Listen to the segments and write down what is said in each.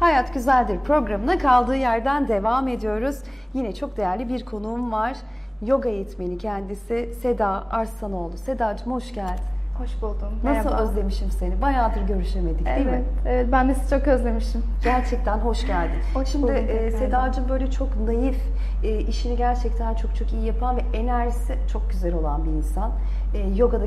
Hayat Güzeldir programına kaldığı yerden devam ediyoruz. Yine çok değerli bir konuğum var. Yoga eğitmeni kendisi Seda Arslanoğlu. Sedacığım hoş geldin. Hoş buldum. Nasıl Merhaba. özlemişim seni. Bayağıdır görüşemedik değil mi? evet ben de sizi çok özlemişim. Gerçekten hoş geldin. Hoş Şimdi bulduk e, tekrardan. Sedacığım böyle çok naif, e, işini gerçekten çok çok iyi yapan ve enerjisi çok güzel olan bir insan. E, yogada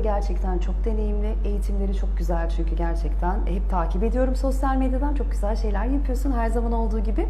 gerçekten çok deneyimli, eğitimleri çok güzel çünkü gerçekten. E, hep takip ediyorum sosyal medyadan çok güzel şeyler yapıyorsun her zaman olduğu gibi.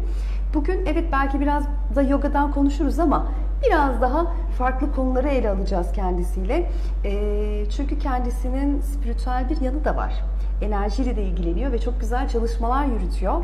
Bugün evet belki biraz da yogadan konuşuruz ama biraz daha farklı konuları ele alacağız kendisiyle. E, çünkü kendisinin spiritüel bir yanı da var enerjiyle de ilgileniyor ve çok güzel çalışmalar yürütüyor.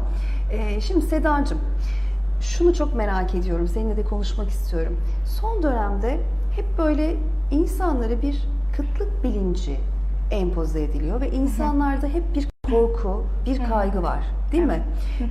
Ee, şimdi Sedacığım, şunu çok merak ediyorum, seninle de konuşmak istiyorum. Son dönemde hep böyle insanlara bir kıtlık bilinci empoze ediliyor ve insanlarda hep bir korku, bir kaygı var, değil mi?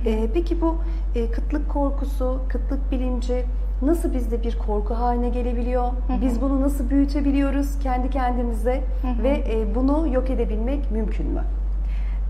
Ee, peki bu e, kıtlık korkusu, kıtlık bilinci nasıl bizde bir korku haline gelebiliyor? Biz bunu nasıl büyütebiliyoruz kendi kendimize ve e, bunu yok edebilmek mümkün mü?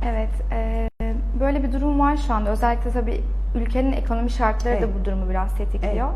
Evet, e, böyle bir durum var şu anda. Özellikle tabii ülkenin ekonomi şartları Evet. da bu durumu biraz tetikliyor.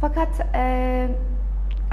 Fakat e,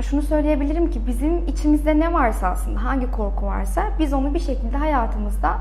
şunu söyleyebilirim ki bizim içimizde ne varsa aslında, hangi korku varsa biz onu bir şekilde hayatımızda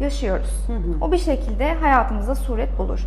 yaşıyoruz. O bir şekilde hayatımızda suret bulur.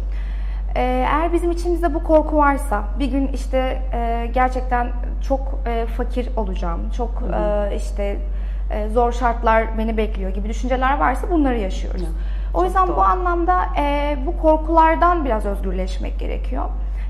E, Eğer bizim içimizde bu korku varsa, bir gün işte e, gerçekten çok e, fakir olacağım, çok e, işte e, zor şartlar beni bekliyor gibi düşünceler varsa bunları yaşıyoruz. O çok yüzden doğru. bu anlamda e, bu korkulardan biraz özgürleşmek gerekiyor.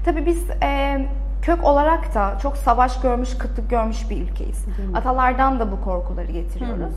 Tabii biz e, kök olarak da çok savaş görmüş, kıtlık görmüş bir ülkeyiz. Atalardan da bu korkuları getiriyoruz.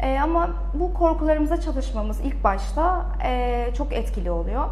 E, ama bu korkularımıza çalışmamız ilk başta e, çok etkili oluyor.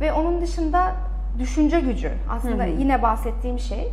Ve onun dışında düşünce gücü aslında yine bahsettiğim şey.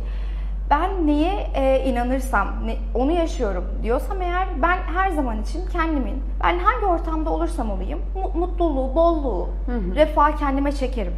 Ben neye e, inanırsam, ne, onu yaşıyorum diyorsam eğer ben her zaman için kendimin, ben hangi ortamda olursam olayım mu- mutluluğu, bolluğu, refahı kendime çekerim.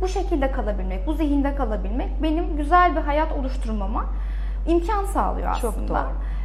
Bu şekilde kalabilmek, bu zihinde kalabilmek benim güzel bir hayat oluşturmama imkan sağlıyor aslında. Çok doğru.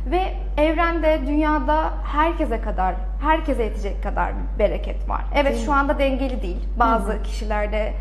Ve evrende, dünyada herkese kadar, herkese yetecek kadar bir bereket var. Evet Değil şu anda dengeli değil. Bazı kişilerde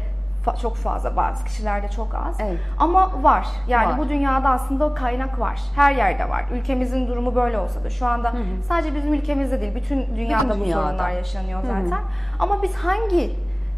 fa- çok fazla, bazı kişilerde çok az. Evet. Ama var. Yani Var. bu dünyada aslında o kaynak var. Her yerde var. Ülkemizin durumu böyle olsa da şu anda sadece bizim ülkemizde değil, bütün dünyada Bütün bu dünyada. sorunlar yaşanıyor Hı hı. zaten. Ama biz hangi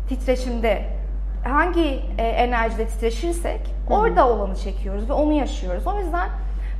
titreşimde, hangi e, enerjide titreşirsek orada olanı çekiyoruz ve onu yaşıyoruz. O yüzden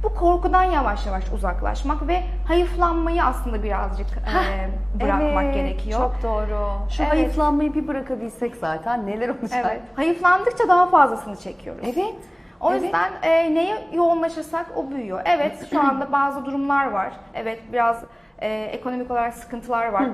bu korkudan yavaş yavaş uzaklaşmak ve hayıflanmayı aslında birazcık e, bırakmak Evet, gerekiyor. Çok doğru. Şu Evet. hayıflanmayı bir bırakabilsek zaten neler olacak? Evet. Hayıflandıkça daha fazlasını çekiyoruz. Evet. O Evet. yüzden e, neye yoğunlaşırsak o büyüyor. Evet şu anda bazı durumlar var. Evet biraz e, ekonomik olarak sıkıntılar var.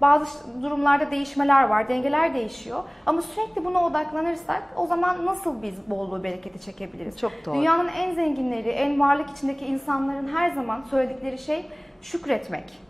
Bazı ş- durumlarda değişmeler var, dengeler değişiyor. Ama sürekli buna odaklanırsak o zaman nasıl biz bolluğu, bereketi çekebiliriz? Çok doğru. Dünyanın en zenginleri, en varlık içindeki insanların her zaman söyledikleri şey şükretmek.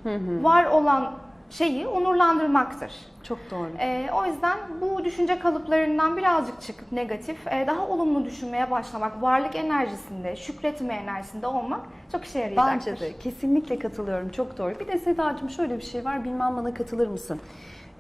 Var olan şeyi onurlandırmaktır. Çok doğru. Ee, o yüzden bu düşünce kalıplarından birazcık çıkıp negatif, e, daha olumlu düşünmeye başlamak, varlık enerjisinde, şükretme enerjisinde olmak çok işe yarayacaktır. Bence de kesinlikle katılıyorum. Çok doğru. Bir de Sedacığım şöyle bir şey var. Bilmem bana katılır mısın?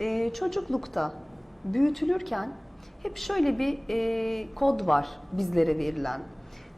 Ee, çocuklukta büyütülürken hep şöyle bir e, kod var bizlere verilen.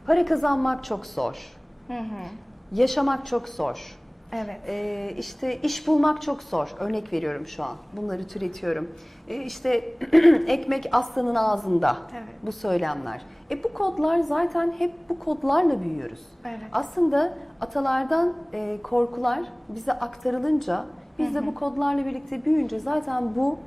Para kazanmak çok zor. Hı hı. Yaşamak çok zor. Evet. Ee, işte iş bulmak çok zor. Örnek veriyorum şu an. Bunları türetiyorum. Ee, işte ekmek aslanın ağzında. Evet. Bu söylemler. E bu kodlar zaten hep bu kodlarla büyüyoruz. Evet. Aslında atalardan e, korkular bize aktarılınca biz de bu kodlarla birlikte büyüyünce zaten bu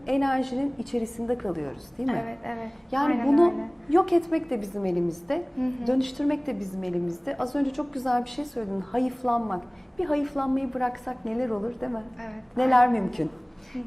enerjinin içerisinde kalıyoruz değil mi? Evet, evet. Yani Aynen bunu öyle. yok etmek de bizim elimizde, hı. dönüştürmek de bizim elimizde. Az önce çok güzel bir şey söyledin, hayıflanmak. Bir hayıflanmayı bıraksak neler olur değil mi? Evet. Neler mümkün?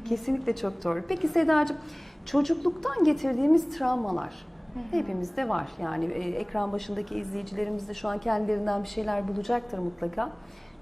Kesinlikle çok doğru. Peki Sedacığım, çocukluktan getirdiğimiz travmalar hepimizde var. Yani e, ekran başındaki izleyicilerimiz de şu an kendilerinden bir şeyler bulacaktır mutlaka.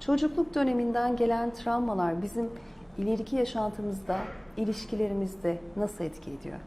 Çocukluk döneminden gelen travmalar bizim ileriki yaşantımızda, ilişkilerimizde nasıl etki ediyor?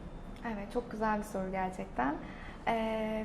Evet, çok güzel bir soru gerçekten. Ee,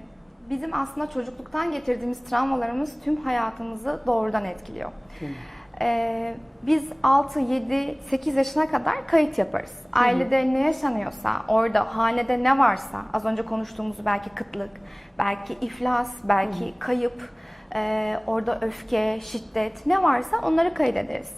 bizim aslında çocukluktan getirdiğimiz travmalarımız tüm hayatımızı doğrudan etkiliyor. Değil mi? Ee, biz 6, 7, 8 yaşına kadar kayıt yaparız. Ailede ne yaşanıyorsa, orada hanede ne varsa, az önce konuştuğumuz belki kıtlık, belki iflas, belki kayıp, e, orada öfke, şiddet ne varsa onları kaydederiz.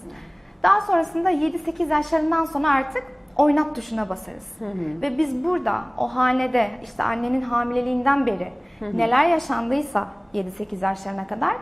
Daha sonrasında 7-8 yaşlarından sonra artık oynat tuşuna basarız. Ve biz burada o hanede işte annenin hamileliğinden beri neler yaşandıysa 7-8 yaşlarına kadar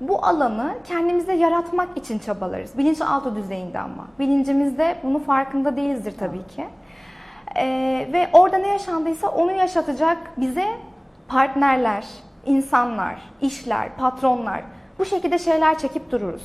bu alanı kendimize yaratmak için çabalarız. Bilinçaltı düzeyinde ama. Bilincimizde bunu farkında değilizdir tabii ki. Ee, ve orada ne yaşandıysa onu yaşatacak bize partnerler, insanlar, işler, patronlar bu şekilde şeyler çekip dururuz.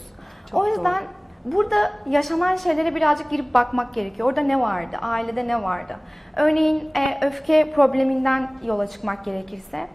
Çok o yüzden burada yaşanan şeylere birazcık girip bakmak gerekiyor. Orada ne vardı? Ailede ne vardı? Örneğin e, öfke probleminden yola çıkmak gerekirse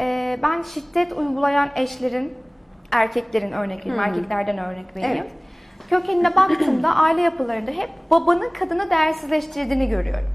e, ben şiddet uygulayan eşlerin, erkeklerin örnek vereyim, erkeklerden örnek vereyim. Evet. Kökenine baktığımda aile yapılarında hep babanın kadını değersizleştirdiğini görüyorum.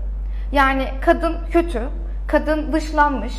Yani kadın kötü, kadın dışlanmış,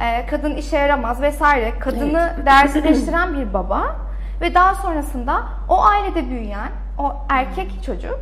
e, kadın işe yaramaz vesaire. Kadını değersizleştiren bir baba ve daha sonrasında o ailede büyüyen o erkek çocuk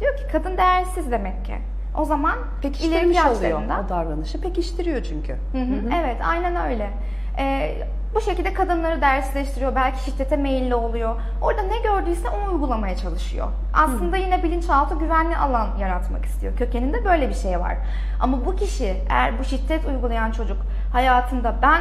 diyor ki kadın değersiz demek ki. O zaman ileri Pekiştirmiş oluyor yaşlarında o davranışı. Pekiştiriyor çünkü. Hı hı, Evet, aynen öyle. Ee, bu şekilde kadınları değersizleştiriyor, belki şiddete meyilli oluyor. Orada ne gördüyse onu uygulamaya çalışıyor. Aslında yine bilinçaltı güvenli alan yaratmak istiyor. Kökeninde böyle bir şey var. Ama bu kişi, eğer bu şiddet uygulayan çocuk hayatında ben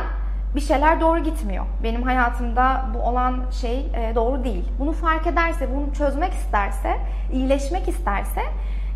bir şeyler doğru gitmiyor. Benim hayatımda bu olan şey e, doğru değil. Bunu fark ederse, bunu çözmek isterse, iyileşmek isterse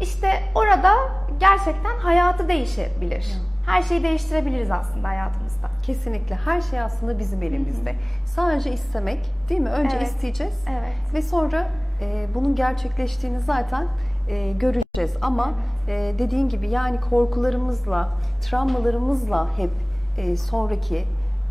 işte orada gerçekten hayatı değişebilir. Her şeyi değiştirebiliriz aslında hayatımızda. Kesinlikle her şey aslında bizim elimizde. Sadece istemek değil mi? Önce Evet. isteyeceğiz Evet. ve sonra e, bunun gerçekleştiğini zaten e, göreceğiz. Ama e, dediğin gibi yani korkularımızla, travmalarımızla hep e, sonraki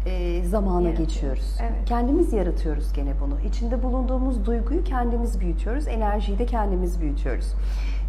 e, zamana Yaratıyoruz. geçiyoruz. Evet. Kendimiz yaratıyoruz gene bunu. İçinde bulunduğumuz duyguyu kendimiz büyütüyoruz, enerjiyi de kendimiz büyütüyoruz.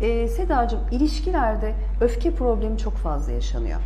E, Sedacığım, ilişkilerde öfke problemi çok fazla yaşanıyor.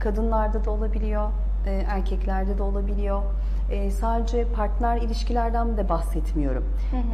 Kadınlarda da olabiliyor, e, erkeklerde de olabiliyor. E, sadece partner ilişkilerden de bahsetmiyorum.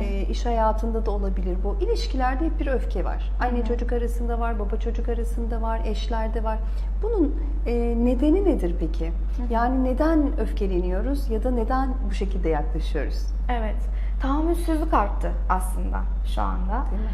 E, iş hayatında da olabilir bu. İlişkilerde hep bir öfke var. Anne çocuk arasında var, baba çocuk arasında var, eşlerde var. Bunun e, nedeni nedir peki? Yani neden öfkeleniyoruz ya da neden bu şekilde yaklaşıyoruz? Evet. Tahammülsüzlük arttı aslında şu anda. Değil mi?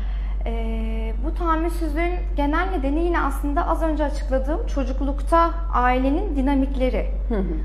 Ee, bu tahammülsüzlüğün genel nedeni yine aslında az önce açıkladığım çocuklukta ailenin dinamikleri.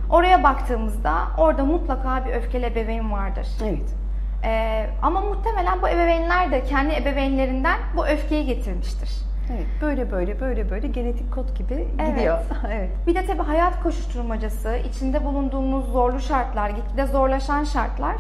Oraya baktığımızda orada mutlaka bir öfkeli ebeveyn vardır. Evet. Ee, ama muhtemelen bu ebeveynler de kendi ebeveynlerinden bu öfkeyi getirmiştir. Evet. Böyle böyle böyle böyle genetik kod gibi Evet. gidiyor. evet. Bir de tabii hayat koşuşturmacası, içinde bulunduğumuz zorlu şartlar, gitgide zorlaşan şartlar e,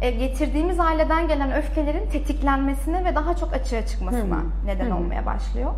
getirdiğimiz aileden gelen öfkelerin tetiklenmesine ve daha çok açığa çıkmasına Hı. neden Hı. olmaya başlıyor.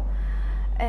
E,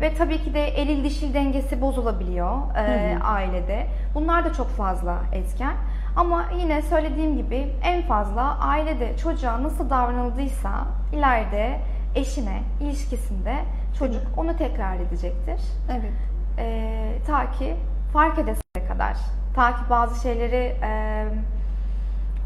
ve tabii ki de eril dişil dengesi bozulabiliyor e, ailede. Bunlar da çok fazla etken. Ama yine söylediğim gibi en fazla ailede çocuğa nasıl davranıldıysa ileride eşine, ilişkisinde çocuk onu tekrar edecektir. Evet. Ee, ta ki fark edeseye kadar. Ta ki bazı şeyleri e,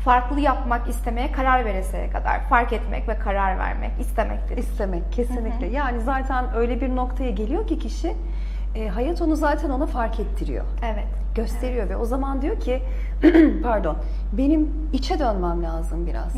farklı yapmak istemeye karar vereseye kadar. Fark etmek ve karar vermek istemektir. İstemek kesinlikle. Yani zaten öyle bir noktaya geliyor ki kişi e, hayat onu zaten ona fark ettiriyor. Evet. Gösteriyor ve o zaman diyor ki pardon benim içe dönmem lazım biraz.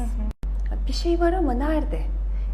Bir şey var ama nerede?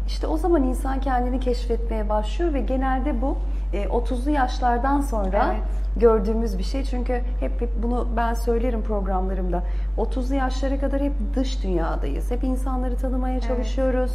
İşte o zaman insan kendini keşfetmeye başlıyor ve genelde bu e, 30'lu yaşlardan sonra Evet. gördüğümüz bir şey. Çünkü hep, hep bunu ben söylerim programlarımda. 30'lu yaşlara kadar hep dış dünyadayız. Hep insanları tanımaya çalışıyoruz.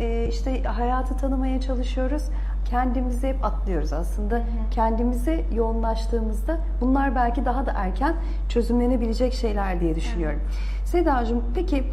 E, işte hayatı tanımaya çalışıyoruz. Kendimizi hep atlıyoruz aslında. Kendimize yoğunlaştığımızda bunlar belki daha da erken çözümlenebilecek şeyler diye düşünüyorum. Sedacığım peki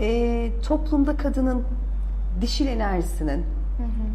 e, toplumda kadının dişil enerjisinin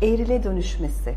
erile dönüşmesi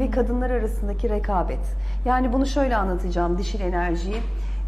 ve kadınlar arasındaki rekabet. Yani bunu şöyle anlatacağım dişil enerjiyi.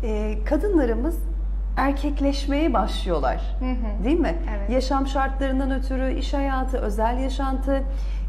E, kadınlarımız erkekleşmeye başlıyorlar. Değil mi? Evet. Yaşam şartlarından ötürü iş hayatı, özel yaşantı,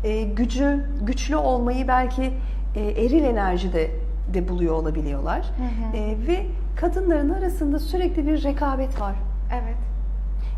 e, gücü, güçlü olmayı belki e, eril enerjide de buluyor olabiliyorlar. E, ve kadınların arasında sürekli bir rekabet var. Evet.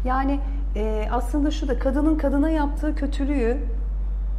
Yani Ee, aslında şu da kadının kadına yaptığı kötülüğü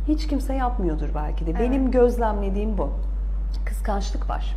hiç kimse yapmıyordur belki de. Benim gözlemlediğim bu. Kıskançlık var.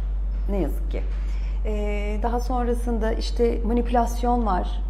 Ne yazık ki. Ee, daha sonrasında işte manipülasyon var.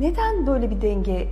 Neden böyle bir denge e,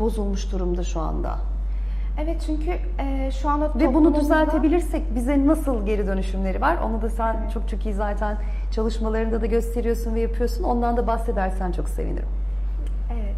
bozulmuş durumda şu anda? Evet çünkü e, şu anda Ve bunu toplumumuzda- düzeltebilirsek bize nasıl geri dönüşümleri var? Onu da sen çok çok iyi zaten çalışmalarında da gösteriyorsun ve yapıyorsun. Ondan da bahsedersen çok sevinirim. Evet,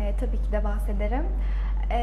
e, tabii ki de bahsederim. E,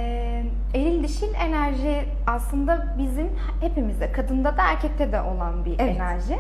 eril dişil enerji aslında bizim hepimizde, kadında da erkekte de olan bir Evet. enerji.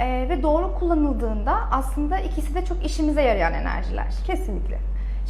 E, ve doğru kullanıldığında aslında ikisi de çok işimize yarayan enerjiler. Kesinlikle.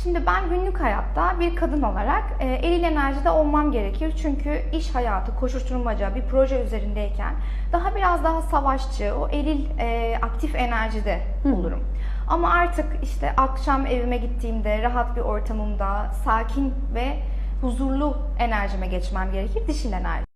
Şimdi ben günlük hayatta bir kadın olarak e, eril enerjide olmam gerekir. Çünkü iş hayatı, koşuşturmaca, bir proje üzerindeyken daha biraz daha savaşçı, o eril e, aktif enerjide olurum. Ama artık işte akşam evime gittiğimde rahat bir ortamımda sakin ve huzurlu enerjime geçmem gerekir, dişil enerji.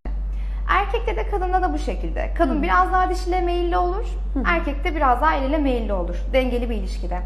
Erkekte de kadında da bu şekilde. Kadın biraz daha dişile meyilli olur, erkek de biraz daha erile meyilli olur. Dengeli bir ilişkide.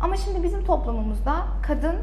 Ama şimdi bizim toplumumuzda kadın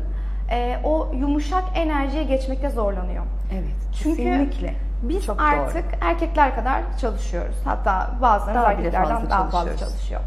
e, o yumuşak enerjiye geçmekte zorlanıyor. Evet. Çünkü kesinlikle. Biz Çok doğru. artık erkekler kadar çalışıyoruz. Hatta bazılarımız Daha erkeklerden fazla daha fazla çalışıyor.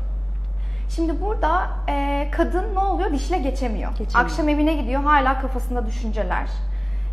Şimdi burada e, kadın ne oluyor? Dişle geçemiyor. Geçemiyor. Akşam evine gidiyor hala kafasında düşünceler.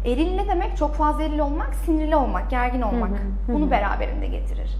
Eril ne demek? Çok fazla eril olmak, sinirli olmak, gergin olmak. Bunu beraberinde getirir.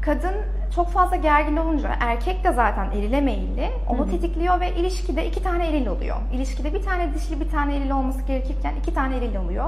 Kadın çok fazla gergin olunca erkek de zaten erile meyilli. Onu tetikliyor ve ilişkide iki tane eril oluyor. İlişkide bir tane dişli bir tane eril olması gerekirken iki tane eril oluyor.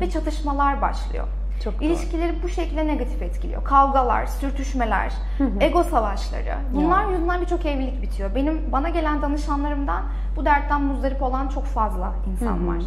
Ve çatışmalar başlıyor. Çok doğru. İlişkileri bu şekilde negatif etkiliyor. Kavgalar, sürtüşmeler, ego savaşları. Bunlar Ya. yüzünden birçok evlilik bitiyor. Benim bana gelen danışanlarımdan bu dertten muzdarip olan çok fazla insan var.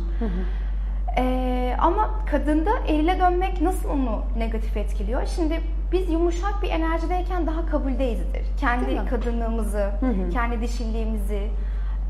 Ee, ama kadında erile dönmek nasıl onu negatif etkiliyor? Şimdi biz yumuşak bir enerjideyken daha kabuldeyizdir. Kendi kadınlığımızı, kendi dişilliğimizi,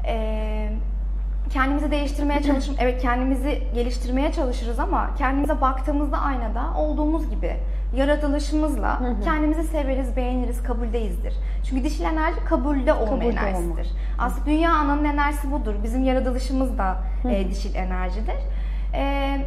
e, kendimizi değiştirmeye çalışır, evet kendimizi geliştirmeye çalışırız ama kendimize baktığımızda aynada olduğumuz gibi yaratılışımızla kendimizi severiz, beğeniriz, kabuldeyizdir. Çünkü dişil enerji kabulde olma Kabulde olma. enerjisidir. Aslında dünya ananın enerjisi budur. Bizim yaratılışımız da e, dişil enerjidir. E,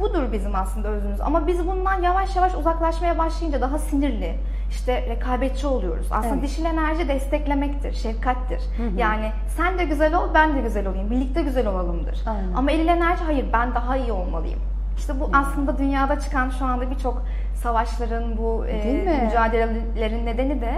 budur bizim aslında özümüz. Ama biz bundan yavaş yavaş uzaklaşmaya başlayınca daha sinirli, işte rekabetçi oluyoruz. Aslında Evet. dişil enerji desteklemektir, şefkattir. Yani sen de güzel ol, ben de güzel olayım. Birlikte güzel olalımdır. Aynen. Ama eril enerji hayır, ben daha iyi olmalıyım. İşte bu aslında dünyada çıkan şu anda birçok savaşların, bu e, mi? mücadelelerin nedeni de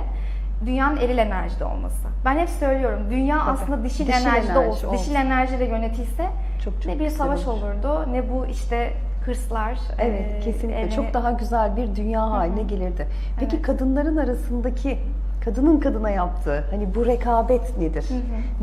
dünyanın eril enerjide olması. Ben hep söylüyorum, dünya Tabii. aslında dişil, Dişil enerjide enerji olsun. olsun. Dişil enerjiyle yönetilse Çok çok ne bir savaş olur. olurdu, ne bu işte hırslar. Evet, e, kesinlikle. evreni- Çok daha güzel bir dünya haline gelirdi. Peki Evet. kadınların arasındaki kadının kadına yaptığı hani bu rekabet nedir?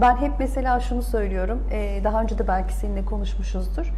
Ben hep mesela şunu söylüyorum. e, daha önce de belki seninle konuşmuşuzdur.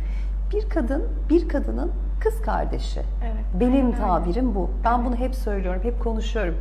Bir kadın, bir kadının kız kardeşi. Evet, Benim aynen tabirim bu. Ben bunu hep söylüyorum, hep konuşuyorum.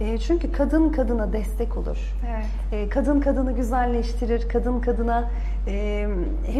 E, çünkü kadın kadına destek olur. Evet. E, Kadın kadını güzelleştirir, kadın kadına e,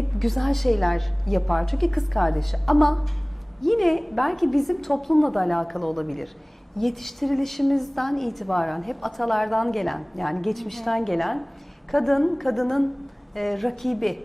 hep güzel şeyler yapar. Çünkü kız kardeşi. Ama yine belki bizim toplumla da alakalı olabilir. Yetiştirilişimizden itibaren hep atalardan gelen, yani geçmişten gelen kadın kadının e, rakibi.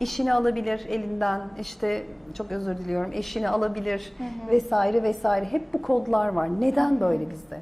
İşini alabilir elinden, işte çok özür diliyorum, eşini alabilir vesaire vesaire. Hep bu kodlar var. Neden böyle bizde?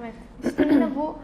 Evet. İşte yine bu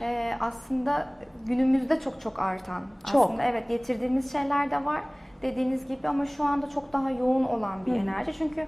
e, aslında günümüzde çok çok artan. Çok. Aslında evet getirdiğimiz şeyler de var dediğiniz gibi ama şu anda çok daha yoğun olan bir Hı hı. enerji. Çünkü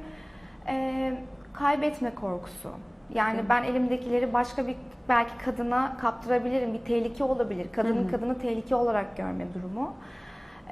e, kaybetme korkusu. Yani ben elimdekileri başka bir belki kadına kaptırabilirim. Bir tehlike olabilir. Kadının kadını tehlike olarak görme durumu.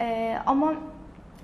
E, ama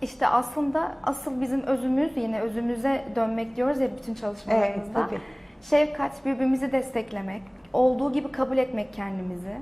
işte aslında asıl bizim özümüz yine özümüze dönmek diyoruz ya bütün çalışmalarımızda. tabii. Şefkat, birbirimizi desteklemek, olduğu gibi kabul etmek kendimizi.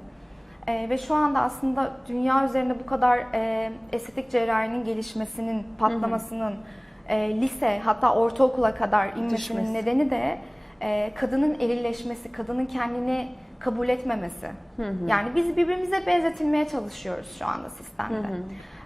Ee, ve şu anda aslında dünya üzerinde bu kadar e, estetik cerrahinin gelişmesinin, patlamasının, e, lise hatta ortaokula kadar inmesinin Düşmesi. nedeni de e, kadının erilleşmesi, kadının kendini kabul etmemesi. Yani biz birbirimize benzetilmeye çalışıyoruz şu anda sistemde.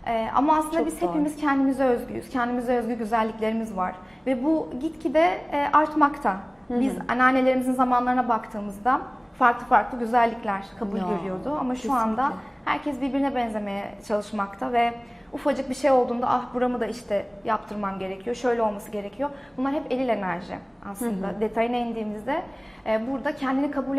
Ee, ama aslında Çok biz doğru. hepimiz kendimize özgüyüz. Kendimize özgü güzelliklerimiz var. Ve bu gitgide e, artmakta. Biz anneannelerimizin zamanlarına baktığımızda farklı farklı güzellikler kabul Ya, görüyordu. Ama şu kesinlikle. anda herkes birbirine benzemeye çalışmakta ve ufacık bir şey olduğunda ah buramı da işte yaptırmam gerekiyor, şöyle olması gerekiyor. Bunlar hep elil enerji aslında. Detayına indiğimizde e, burada kendini kabul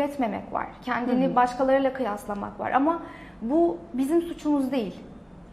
etmemek var. Kendini başkalarıyla kıyaslamak var. Ama bu bizim suçumuz değil.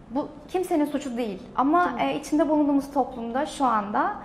Bu kimsenin suçu değil. Ama e, içinde bulunduğumuz toplumda şu anda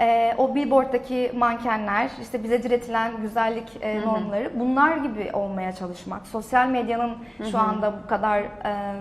e, o billboarddaki mankenler, işte bize diretilen güzellik e, normları bunlar gibi olmaya çalışmak. Sosyal medyanın şu anda bu kadar e,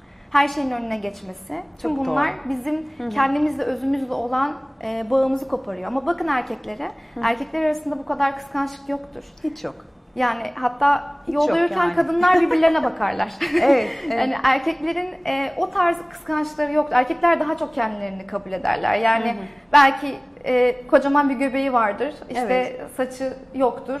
her şeyin önüne geçmesi. Tüm Çok bunlar doğru. bizim kendimizle özümüzle olan e, bağımızı koparıyor. Ama bakın erkeklere, erkekler arasında bu kadar kıskançlık yoktur. Hiç yok. Yani hatta yolda yürürken yani. kadınlar birbirlerine bakarlar. Evet, evet. Yani erkeklerin e, o tarz kıskançlıkları yoktur. Erkekler daha çok kendilerini kabul ederler. Yani belki e, kocaman bir göbeği vardır, işte Evet. saçı yoktur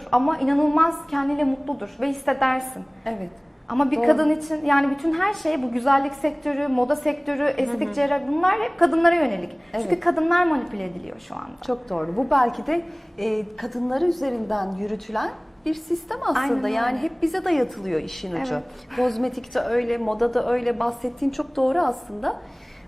ama inanılmaz kendiyle mutludur ve hissedersin. Evet. Ama bir Doğru. kadın için yani bütün her şey bu güzellik sektörü, moda sektörü, estetik cerrahi bunlar hep kadınlara yönelik. Çünkü Evet. kadınlar manipüle ediliyor şu anda. Çok doğru. Bu belki de e, kadınları üzerinden yürütülen bir sistem aslında. Aynen yani hep bize dayatılıyor işin ucu. Evet. Kozmetikte öyle, modada öyle bahsettiğin çok doğru aslında.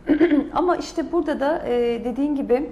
Ama işte burada da e, dediğin gibi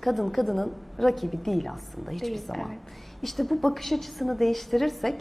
kadın kadının rakibi değil aslında hiçbir Değil, zaman. evet. İşte bu bakış açısını değiştirirsek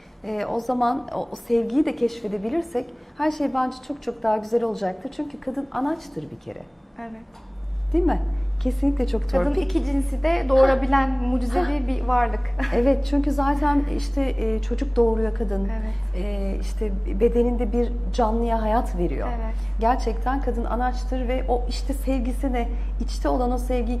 e, o zaman o, o sevgiyi de keşfedebilirsek her şey bence çok çok daha güzel olacaktır. Çünkü kadın anaçtır bir kere. Evet. Değil mi? Kesinlikle çok doğru. Kadın iki cinsi de doğurabilen mucizevi bir varlık. Evet çünkü zaten işte e, çocuk doğuruyor kadın. Evet. E, işte bedeninde bir canlıya hayat veriyor. Evet. Gerçekten kadın anaçtır ve o işte sevgisini, içte olan o sevgiyi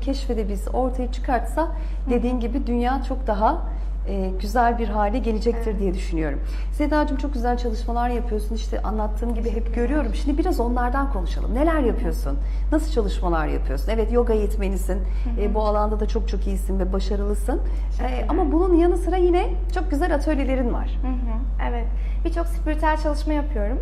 keşfedebilse, ortaya çıkartsa dediğin gibi dünya çok daha e, güzel bir hale gelecektir diye düşünüyorum. Sedacığım çok güzel çalışmalar yapıyorsun. İşte anlattığım gibi hep görüyorum. Şimdi biraz onlardan konuşalım. Neler yapıyorsun? Nasıl çalışmalar yapıyorsun? Evet yoga eğitmenisin. E, bu alanda da çok çok iyisin ve başarılısın. E, ama bunun yanı sıra yine çok güzel atölyelerin var. Hı hı, evet. Birçok spiritüel çalışma yapıyorum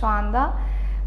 şu anda.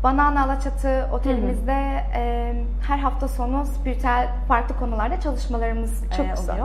Banana Alaçatı otelimizde eee, her hafta sonu spiritüel farklı konularda çalışmalarımız Çok eee, güzel.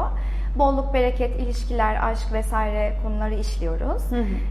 Bolluk, bereket, ilişkiler, aşk vesaire konuları işliyoruz.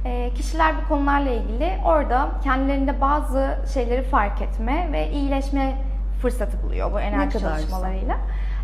Eee, kişiler bu konularla ilgili orada kendilerinde bazı şeyleri fark etme ve iyileşme fırsatı buluyor bu enerji kadar güzel. çalışmalarıyla.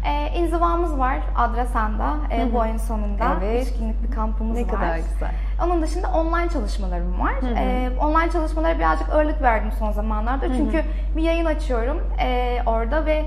Eee inzivamız var Adrasan'da eee, bu ayın sonunda. Evet. Üç günlük bir kampımız Ne var. kadar güzel. Onun dışında online çalışmalarım var. Ee, online çalışmalara birazcık ağırlık verdim son zamanlarda. Çünkü bir yayın açıyorum ee, orada ve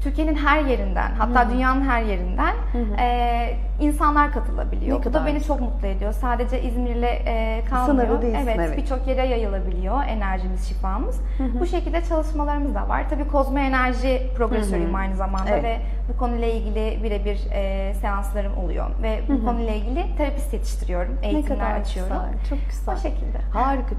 Türkiye'nin her yerinden, hatta dünyanın her yerinden ee, insanlar katılabiliyor. Ne Bu da beni güzel. çok mutlu ediyor. Sadece İzmir'le ee, kalmıyor. Sınırlı değilsin, evet, evet. birçok yere yayılabiliyor enerjimiz, şifamız. Bu şekilde çalışmalarımız da var. Tabii kozmo enerji progresörüyüm aynı zamanda Evet. ve bu konuyla ilgili birebir ee, seanslarım oluyor ve bu konuyla ilgili terapist yetiştiriyorum, Ne eğitimler kadar açıyorum. güzel. Çok güzel. O şekilde. Harika,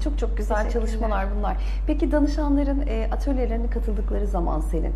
çok çok güzel çalışmalar bunlar. Peki danışanların e, atölyelerine katıldıkları zaman senin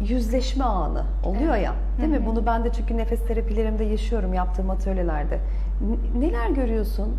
yüzleşme anı oluyor ya, değil mi? Bunu ben de çünkü nefes terapilerimde yaşıyorum yaptığım atölyelerde. N- neler görüyorsun?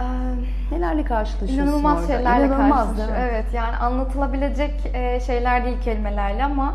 Ee, Nelerle karşılaşıyorsun İnanılmaz orada? şeylerle İnanılmaz, karşılaşıyor. değil mi? Evet yani anlatılabilecek şeyler değil kelimelerle ama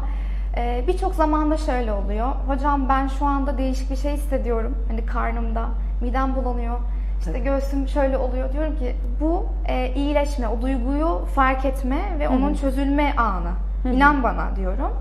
birçok zamanda şöyle oluyor. Hocam ben şu anda değişik bir şey hissediyorum. Hani karnımda, midem bulanıyor. İşte Evet. göğsüm şöyle oluyor. Diyorum ki bu e, iyileşme, o duyguyu fark etme ve onun çözülme anı. İnan bana diyorum.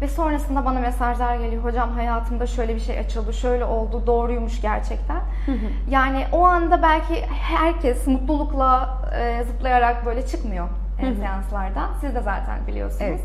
Ve sonrasında bana mesajlar geliyor. Hocam hayatımda şöyle bir şey açıldı, şöyle oldu, doğruymuş gerçekten. Yani o anda belki herkes mutlulukla e, zıplayarak böyle çıkmıyor e, seanslardan. Siz de zaten biliyorsunuz. Evet.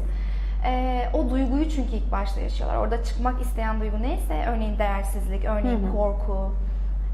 E, o duyguyu çünkü ilk başta yaşıyorlar. Orada çıkmak isteyen duygu neyse, örneğin değersizlik, örneğin korku,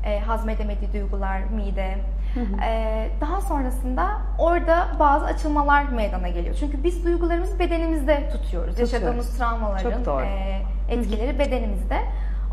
e, hazmedemediği duygular, mide. E, daha sonrasında orada bazı açılmalar meydana geliyor. Çünkü biz duygularımızı bedenimizde tutuyoruz. Yaşadığımız travmaların e, etkileri bedenimizde.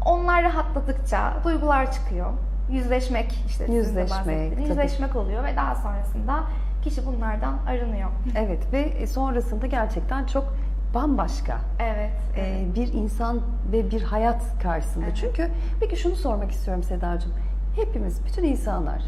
Onlar rahatladıkça duygular çıkıyor. Yüzleşmek işte Yüzleşmek, yüzleşmek oluyor ve daha sonrasında kişi bunlardan arınıyor. Evet ve sonrasında gerçekten çok bambaşka Evet. e, bir insan ve bir hayat karşısında. Çünkü peki şunu sormak istiyorum Sedacığım. Hepimiz, bütün insanlar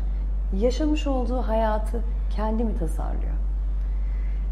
yaşamış olduğu hayatı kendi mi tasarlıyor?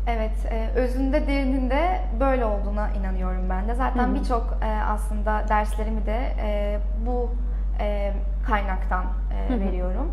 Evet, e, özünde derininde böyle olduğuna inanıyorum ben de. Zaten birçok e, aslında derslerimi de e, bu e, kaynaktan e, veriyorum.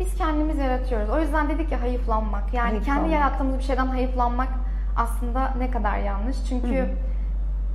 Biz kendimiz yaratıyoruz. O yüzden dedik ya hayıflanmak. Yani Hayıflanmak. kendi yarattığımız bir şeyden hayıflanmak aslında ne kadar yanlış. Çünkü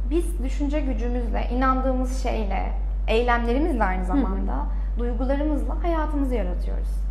biz düşünce gücümüzle, inandığımız şeyle, eylemlerimizle aynı zamanda duygularımızla hayatımızı yaratıyoruz.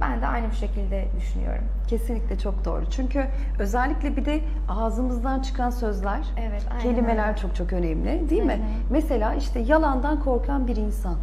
Ben de aynı bu şekilde düşünüyorum. Kesinlikle çok doğru. Çünkü özellikle bir de ağzımızdan çıkan sözler, Evet, aynen kelimeler öyle. çok çok önemli değil mi? Hı hı. Mesela işte yalandan korkan bir insan.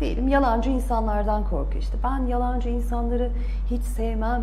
Diyelim yalancı insanlardan korkuyor. İşte ben yalancı insanları hiç sevmem,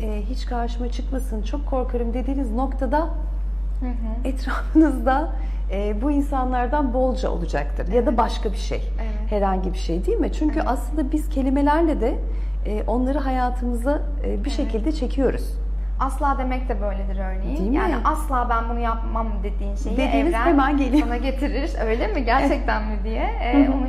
e, hiç karşıma çıkmasın, çok korkarım dediğiniz noktada Hı hı. etrafınızda e, bu insanlardan bolca olacaktır. Ya da başka bir şey. Evet. Herhangi bir şey değil mi? Çünkü aslında biz kelimelerle de e, onları hayatımıza e, bir şekilde çekiyoruz. Asla demek de böyledir örneğin. Değil mi? yani asla ben bunu yapmam dediğin şeyi Dediğiniz evren hemen geliyor. sana getirir. Öyle mi? Gerçekten mi diye. Ee, onu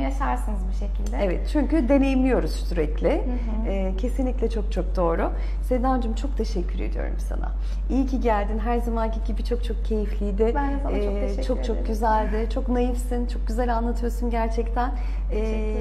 yaşarsınız bir şekilde. Evet çünkü deneyimliyoruz sürekli. hı. Ee, kesinlikle çok çok doğru. Sedacığım çok teşekkür ediyorum sana. İyi ki geldin. Her zamanki gibi çok çok keyifliydi. Ben de sana çok Ee, teşekkür Çok çok ederim. güzeldi. Çok naifsin. Çok güzel anlatıyorsun gerçekten. Ee,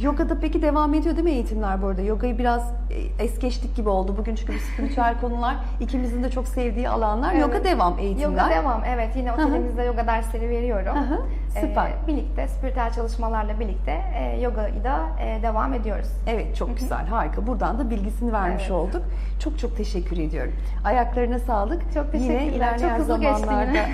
yogada peki devam ediyor değil mi eğitimler bu arada? Yogayı biraz e, es geçtik gibi oldu. Bugün çünkü bu spiritüel konular ikimizin de çok sevdiği alanlar. Evet. Yoga devam eğitimler. Yoga devam. Evet yine otelimizde yoga dersleri veriyorum. Hı hı, süper. Ee, birlikte spiritüel çalışmalarla birlikte e, yogayı da e, devam ediyoruz. Evet çok güzel harika. Buradan da bilgisini vermiş Evet. olduk. Çok çok teşekkür ediyorum. Ayaklarına sağlık. Çok Yine teşekkürler. ilerleyen Çok zamanlarda. yine.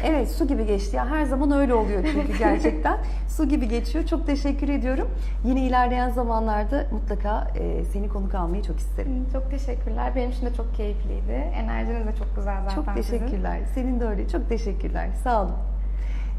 Evet su gibi geçti. Ya her zaman öyle oluyor çünkü gerçekten. su gibi geçiyor. Çok teşekkür ediyorum. Yine ilerleyen zamanlarda mutlaka e, seni konuk almayı çok isterim. Çok teşekkürler. Benim için de çok keyifliydi. Enerjiniz de çok güzel zaten Çok sizin. teşekkürler. Senin de öyle. Çok teşekkürler. Sağ olun.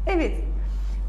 Evet.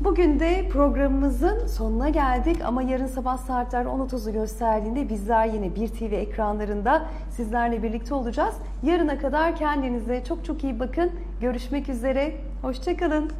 Bugün de programımızın sonuna geldik ama yarın sabah saatler 10.30'u gösterdiğinde bizler yine bir TV ekranlarında sizlerle birlikte olacağız. Yarına kadar kendinize çok çok iyi bakın. Görüşmek üzere. Hoşçakalın.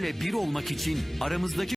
Sizlerle bir olmak için aramızdaki